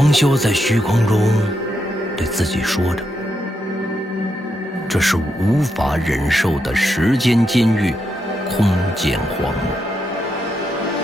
黄修在虚空中对自己说着：“这是无法忍受的时间监狱，空间荒漠。”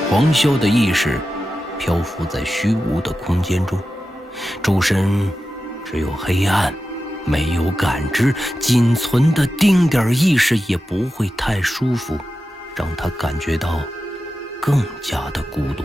黄修的意识漂浮在虚无的空间中，周身只有黑暗，没有感知，仅存的丁点意识也不会太舒服，让他感觉到更加的孤独，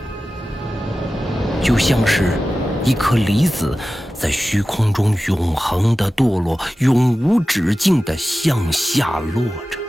就像是。一颗离子在虚空中永恒的堕落，永无止境的向下落着。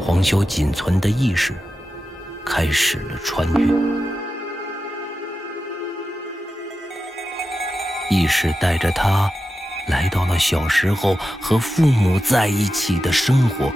黄修仅存的意识开始了穿越，意识带着他来到了小时候和父母在一起的生活。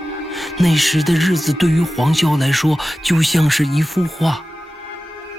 那时的日子对于黄潇来说，就像是一幅画，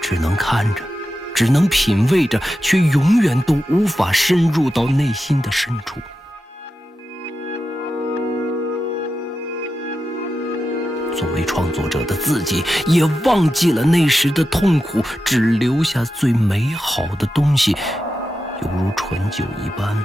只能看着，只能品味着，却永远都无法深入到内心的深处。作为创作者的自己，也忘记了那时的痛苦，只留下最美好的东西，犹如醇酒一般，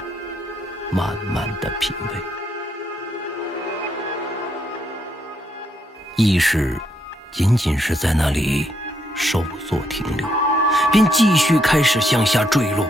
慢慢的品味。意识仅仅是在那里稍作停留，便继续开始向下坠落，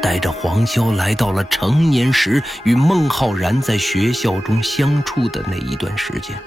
带着黄潇来到了成年时与孟浩然在学校中相处的那一段时间。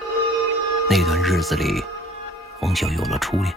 那段日子里，黄潇有了初恋，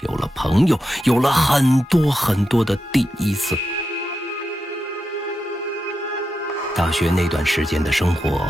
有了朋友，有了很多很多的第一次。大学那段时间的生活，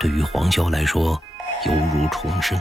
对于黄潇来说，犹如重生。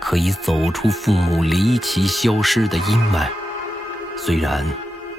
可以走出父母离奇消失的阴霾，虽然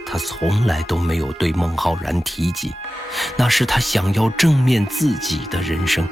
他从来都没有对孟浩然提及，那是他想要正面自己的人生。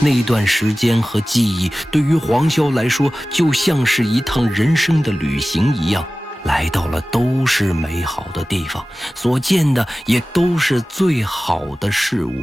那段时间和记忆对于黄潇来说，就像是一趟人生的旅行一样，来到了都是美好的地方，所见的也都是最好的事物，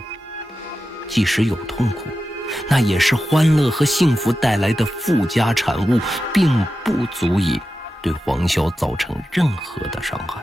即使有痛苦。那也是欢乐和幸福带来的附加产物，并不足以对黄潇造成任何的伤害。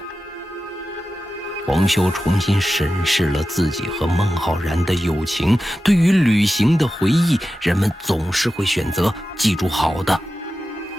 黄潇重新审视了自己和孟浩然的友情，对于旅行的回忆，人们总是会选择记住好的。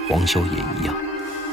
黄潇也一样，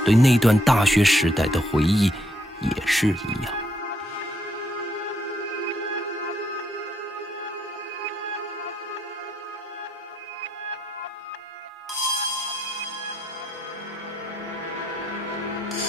对那段大学时代的回忆也是一样。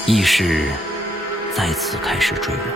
意识再次开始坠落，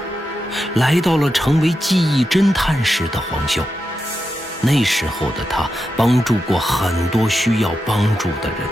来到了成为记忆侦探时的黄潇。那时候的他帮助过很多需要帮助的人。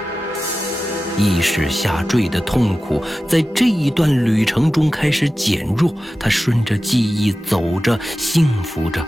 意识下坠的痛苦在这一段旅程中开始减弱，他顺着记忆走着，幸福着。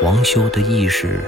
黄修的意识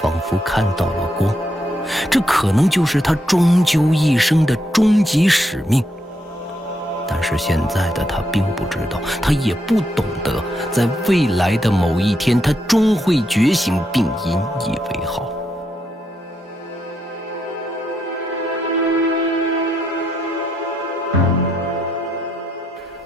仿佛看到了光。这可能就是他终究一生的终极使命，但是现在的他并不知道，他也不懂得，在未来的某一天，他终会觉醒并引以为豪。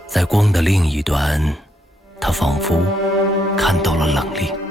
在光的另一端，他仿佛看到了冷冽。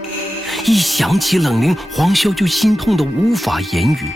一想起冷凝，黄潇就心痛的无法言语。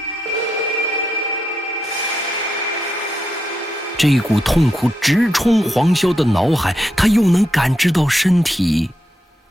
这股痛苦直冲黄潇的脑海，他又能感知到身体，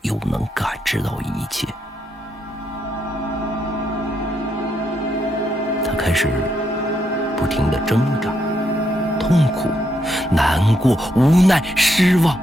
又能感知到一切。他开始不停的挣扎，痛苦、难过、无奈、失望，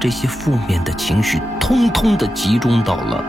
这些负面的情绪通通的集中到了。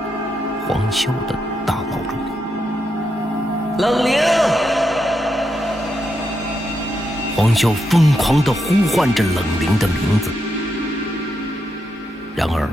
黄潇的大脑中，冷灵。黄潇疯狂的呼唤着冷灵的名字，然而，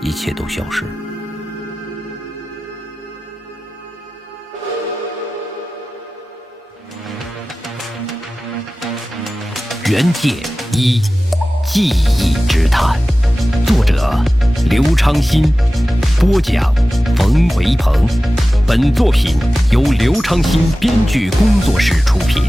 一切都消失了。原界一，记忆之谈》，作者刘昌新，播讲冯维鹏。本作品由刘昌新编剧工作室出品。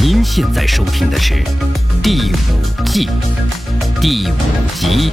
您现在收听的是第五季第五集。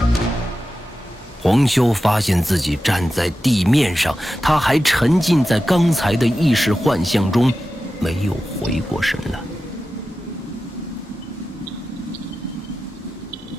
黄修发现自己站在地面上，他还沉浸在刚才的意识幻象中，没有回过神来。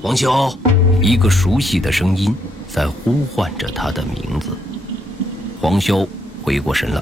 黄修，一个熟悉的声音在呼唤着他的名字。黄潇回过神来，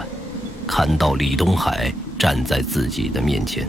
看到李东海站在自己的面前。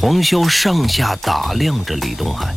黄潇上下打量着李东海，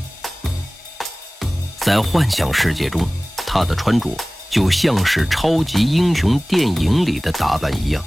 在幻想世界中，他的穿着就像是超级英雄电影里的打扮一样，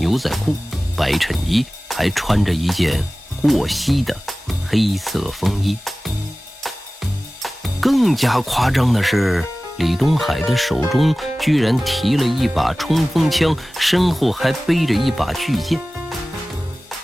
牛仔裤、白衬衣，还穿着一件过膝的。黑色风衣。更加夸张的是，李东海的手中居然提了一把冲锋枪，身后还背着一把巨剑。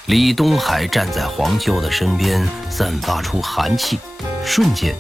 李东海站在黄修的身边，散发出寒气，瞬间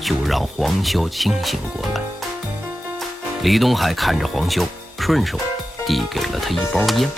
就让黄修清醒过来。李东海看着黄修，顺手递给了他一包烟。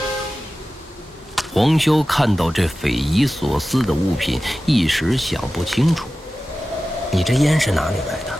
黄修看到这匪夷所思的物品，一时想不清楚。你这烟是哪里来的？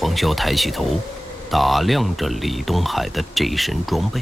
黄潇抬起头，打量着李东海的这身装备，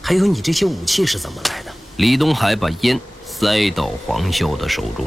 还有你这些武器是怎么来的？李东海把烟塞到黄潇的手中。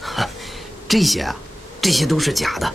哈，这些啊，这些都是假的。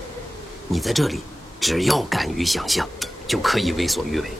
你在这里，只要敢于想象，就可以为所欲为。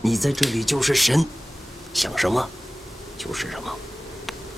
你在这里就是神，想什么？就是什么？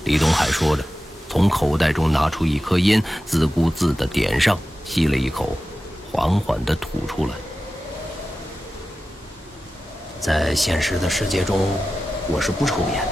李东海说着，从口袋中拿出一颗烟，自顾自地点上，吸了一口，缓缓地吐出来。在现实的世界中，我是不抽烟的。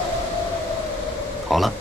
好了，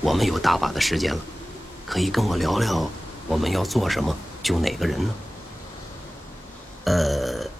我们有大把的时间了，可以跟我聊聊我们要做什么，救哪个人呢？呃，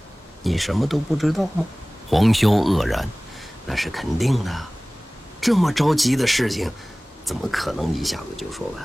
你什么都不知道吗？黄潇愕然，那是肯定的。这么着急的事情，怎么可能一下子就说完？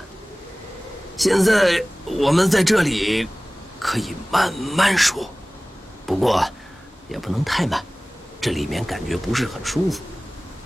现在我们在这里，可以慢慢说，不过也不能太慢，这里面感觉不是很舒服。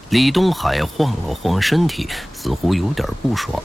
李东海晃了晃身体，似乎有点不爽。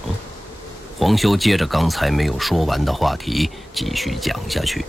黄修接着刚才没有说完的话题，继续讲下去。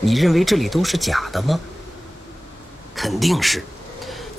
你认为这里都是假的吗？肯定是。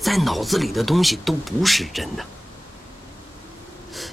在脑子里的东西都不是真的。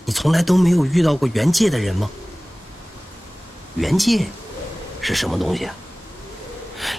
你从来都没有遇到过原界的人吗？原界是什么东西啊？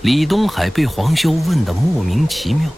李东海被黄修问得莫名其妙。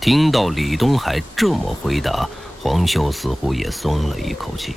听到李东海这么回答，黄修似乎也松了一口气。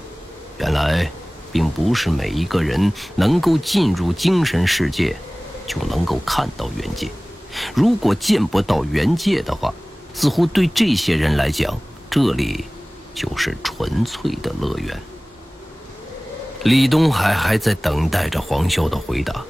原来，并不是每一个人能够进入精神世界，就能够看到原界。如果见不到原界的话，似乎对这些人来讲，这里就是纯粹的乐园。李东海还在等待着黄潇的回答，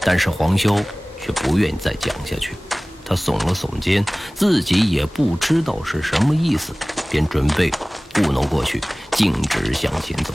但是黄潇却不愿意再讲下去。他耸了耸肩，自己也不知道是什么意思，便准备糊弄过去，径直向前走。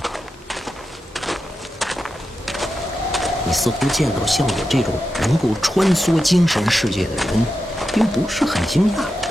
你似乎见到像我这种能够穿梭精神世界的人，并不是很惊讶。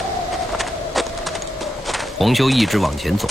黄修一直往前走，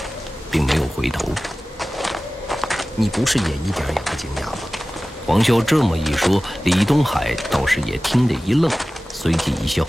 并没有回头。你不是也一点也不惊讶吗？黄修这么一说，李东海倒是也听得一愣，随即一笑。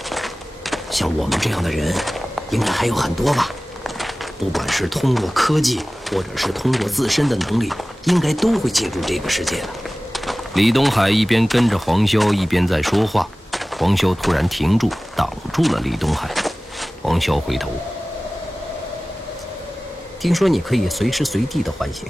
像我们这样的人，应该还有很多吧？不管是通过科技，或者是通过自身的能力，应该都会进入这个世界的。李东海一边跟着黄修，一边在说话。黄修突然停住，挡住了李东海。黄修回头。听说你可以随时随地的唤醒，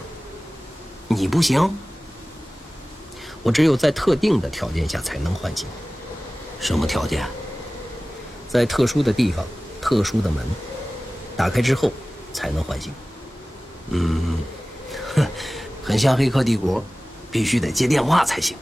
你不行。我只有在特定的条件下才能唤醒。什么条件？在特殊的地方、特殊的门打开之后才能唤醒。嗯，很像《黑客帝国》，必须得接电话才行。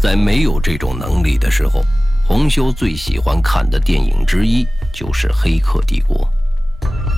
在没有这种能力的时候，洪修最喜欢看的电影之一就是《黑客帝国》。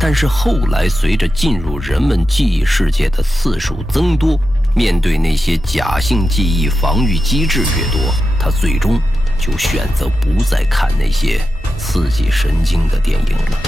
但是后来随着进入人们记忆世界的次数增多，面对那些假性记忆防御机制越多，他最终就选择不再看那些刺激神经的电影了。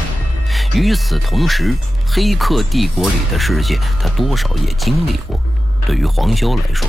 与此同时，《黑客帝国》里的世界他多少也经历过，对于黄潇来说，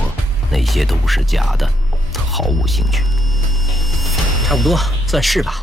那些都是假的，他毫无兴趣。差不多算是吧。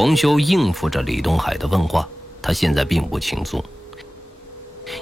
黄潇应付着李东海的问话，他现在并不轻松，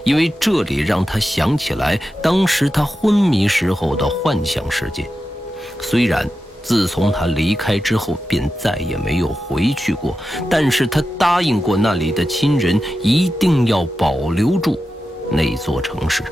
因为这里让他想起来当时他昏迷时候的幻想世界。虽然自从他离开之后便再也没有回去过，但是他答应过那里的亲人一定要保留住那座城市，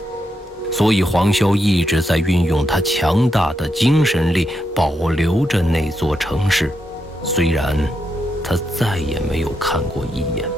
所以黄潇一直在运用他强大的精神力保留着那座城市，虽然。他再也没有看过一眼。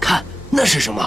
看，那是什么？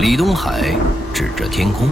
李东海指着天空，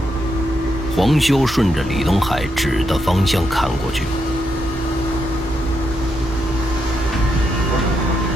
黄修顺着李东海指的方向看过去。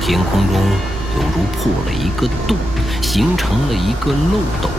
天空中犹如破了一个洞，形成了一个漏斗。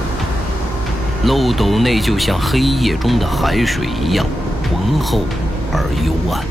漏斗内就像黑夜中的海水一样浑厚而幽暗。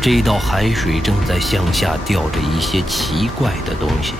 这道海水正在向下掉着一些奇怪的东西，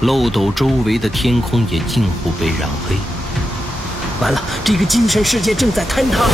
漏斗周围的天空也近乎被染黑。完了，这个精神世界正在坍塌！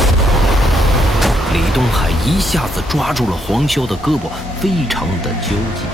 李东海一下子抓住了黄潇的胳膊，非常的焦急。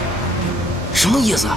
什么意思？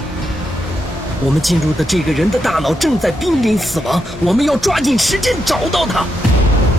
我们进入的这个人的大脑正在濒临死亡，我们要抓紧时间找到他。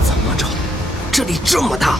怎么找？这里这么大。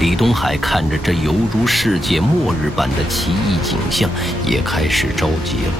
李东海看着这犹如世界末日般的奇异景象，也开始着急了。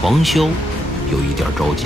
黄潇有一点着急，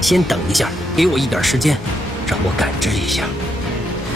先等一下，给我一点时间，让我感知一下，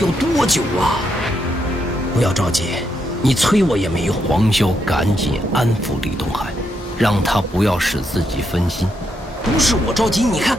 要多久啊？不要着急，你催我也没用。黄潇赶紧安抚李东海，让他不要使自己分心。不是我着急，你看。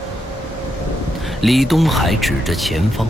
李东海指着前方。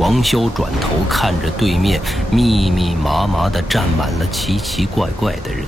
王潇转头看着对面，密密麻麻的站满了奇奇怪怪的人。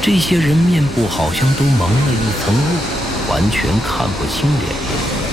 这些人面部好像都蒙了一层雾，完全看不清脸。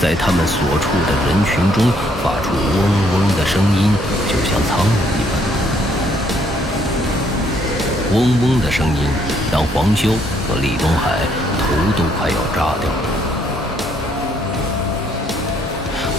在他们所处的人群中发出嗡嗡的声音，就像苍蝇一般。嗡嗡的声音让黄修和李东海头都快要炸掉了。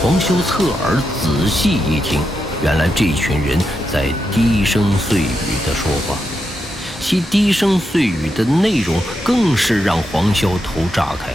黄修侧耳仔细一听，原来这群人在低声碎语的说话，其低声碎语的内容更是让黄修头炸开。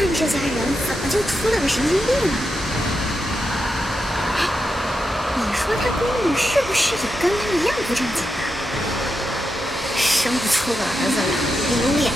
看这家人怎么就出了个神经病呢？哎，你说他闺女是不是也跟他一样不正经啊？生不出个儿子来，丢脸！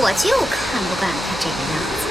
我就看不惯他这个样子，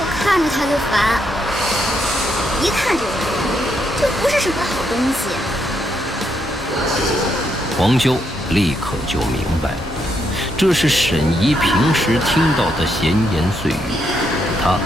我看着他就烦，一看这个人就不是什么好东西。黄修。立刻就明白了，这是沈怡平时听到的闲言碎语，他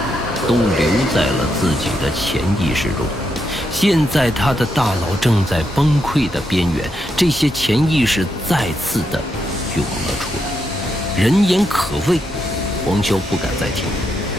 都留在了自己的潜意识中。现在他的大脑正在崩溃的边缘，这些潜意识再次的涌了出来。人言可畏，黄潇不敢再听，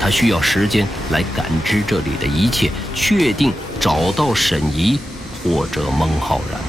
他需要时间来感知这里的一切，确定找到沈怡或者孟浩然。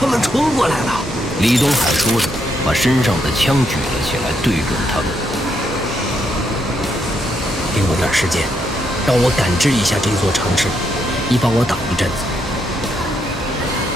他们冲过来了！李东海说着，把身上的枪举了起来，对准他们。给我点时间，让我感知一下这座城市。你帮我挡一阵子。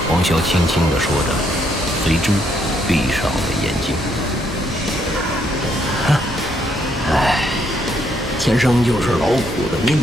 黄潇轻轻地说着，随之闭上了眼睛。哈唉，天生就是劳苦的命。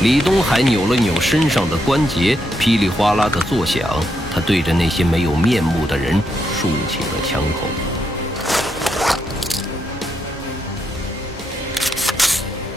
李东海扭了扭身上的关节，噼里哗啦的作响。他对着那些没有面目的人竖起了枪口。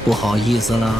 不好意思啦。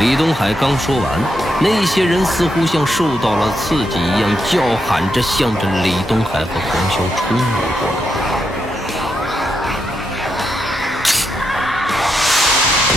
李东海刚说完，那些人似乎像受到了刺激一样，叫喊着向着李东海和黄潇冲了过来。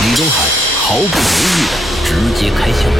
李东海毫不犹豫的直接开枪，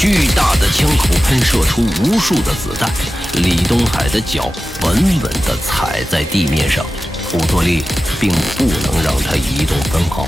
巨大的枪口喷射出无数的子弹，李东海的脚稳稳地踩在地面上。后坐力并不能让他移动分毫。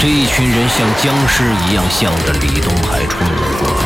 这一群人像僵尸一样向着李东海冲了过来。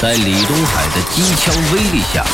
在李东海的机枪威力下，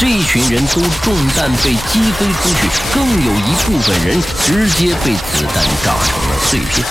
这一群人都中弹被击飞出去，更有一部分人直接被子弹炸成了碎片。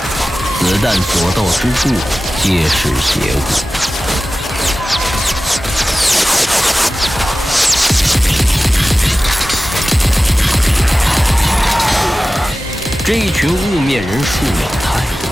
子弹所到之处皆是血骨。这一群雾面人数量太多，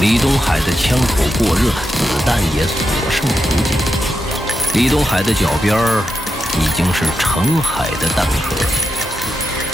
李东海的枪口过热，子弹也所剩无几。李东海的脚边已经是成海的弹壳，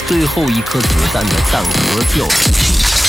最后一颗子弹的弹壳掉出去。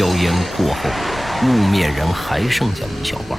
硝烟过后，雾面人还剩下一小半。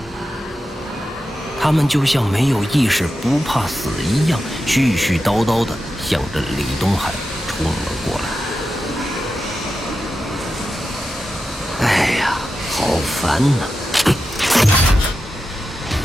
他们就像没有意识、不怕死一样，絮絮叨叨地向着李东海冲了过来。哎呀，好烦呐！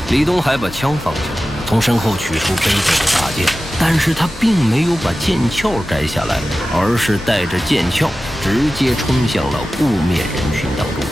李东海把枪放下，从身后取出背着的大剑，但是他并没有把剑鞘摘下来，而是带着剑鞘直接冲向了雾面人群当中。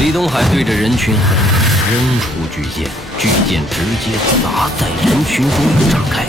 李东海对着人群扔出巨剑，巨剑直接砸在人群中炸开。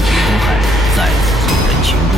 李东海再次从人群中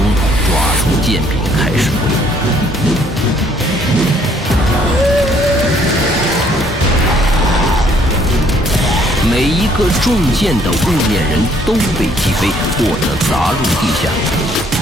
抓出剑柄开始挥舞，每一个中箭的雾面人都被击飞或者砸入地下。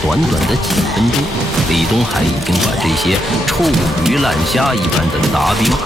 短短的几分钟，李东海已经把这些臭鱼烂虾一般的杂兵统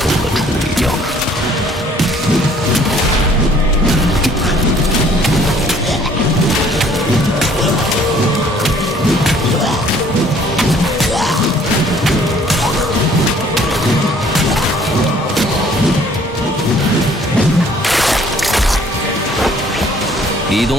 统的处理掉了。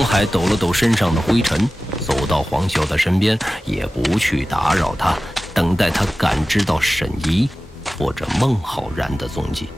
李东海抖了抖身上的灰尘。走到黄潇的身边，也不去打扰他，等待他感知到沈怡或者孟浩然的踪迹。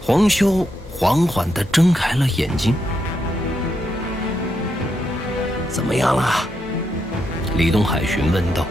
黄潇缓缓地睁开了眼睛。怎么样了？李东海询问道。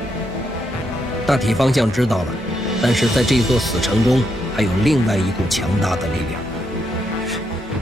大体方向知道了，但是在这座死城中，还有另外一股强大的力量。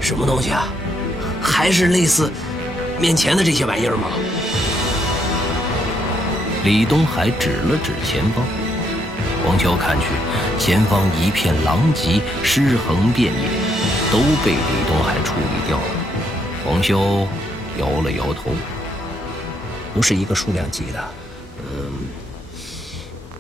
什么东西啊？还是类似面前的这些玩意儿吗？李东海指了指前方，黄潇看去，前方一片狼藉，尸横遍野，都被李东海处理掉了。黄潇摇了摇头，不是一个数量级的。嗯，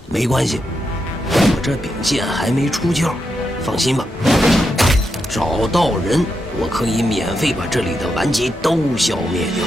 没关系，我这柄剑还没出鞘，放心吧。找到人，我可以免费把这里的顽疾都消灭掉，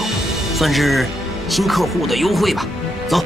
算是新客户的优惠吧。走。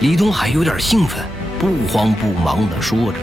李东海有点兴奋，不慌不忙地说着，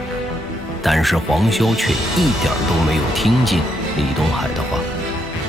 但是黄潇却一点都没有听进李东海的话。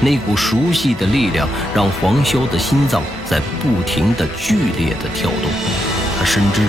那股熟悉的力量让黄潇的心脏在不停地剧烈地跳动。他深知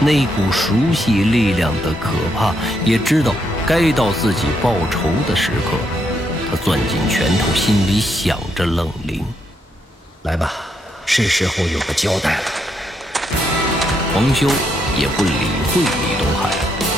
那股熟悉力量的可怕，也知道该到自己报仇的时刻了。攥紧拳头，心里想着冷灵：“来吧，是时候有个交代了。”黄修也不理会李东海，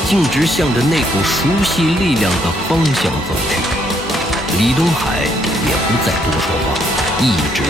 径直向着那股熟悉力量的方向走去。李东海也不再多说话，一直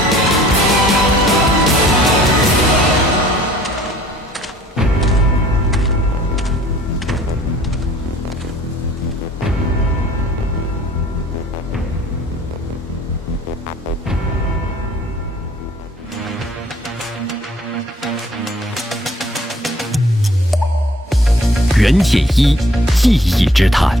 一记忆之谈，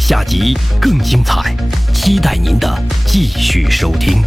下集更精彩，期待您的继续收听。